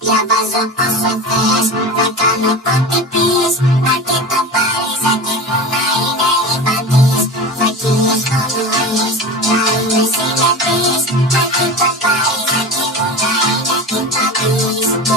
Διαβάζω όσο θες, θα κάνω ό,τι πεις. Μα και το πάρεις εκεί που να είναι η πατής Με χίλιες κολλουές, να είμαι συνεπής. Μα και το πάρεις εκεί που να είναι η πατής Το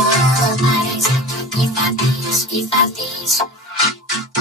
πάρεις εκεί η πατής, η πατής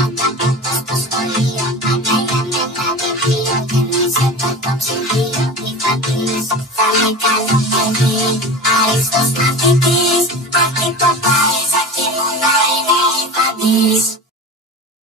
Όταν πέτω στο σχολείο, αγκαλιά με ένα βιβλίο Και μέσα το το ψυγείο, η πατής Θα με καλό παιδί, άριστος να Patrimônio da Inés Fabis.